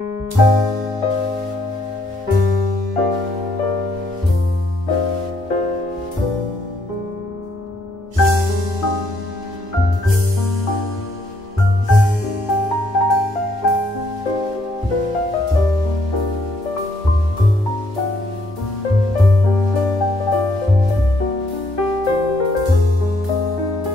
you